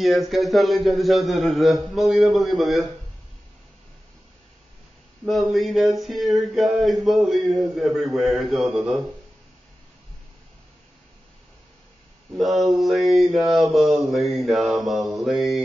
Yes, guys, totally enjoyed the show. Da, da, da. Melina, Melina, Melina. Melina's here, guys. Melina's everywhere. No, no, no. Melina, Melina, Melina.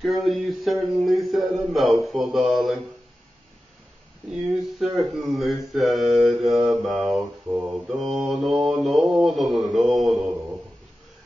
Girl, you certainly said a mouthful, darling. You certainly said a mouthful. No,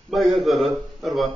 Bye, guys. Bye, bye.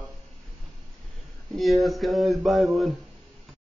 Yes, guys. Bye, everyone.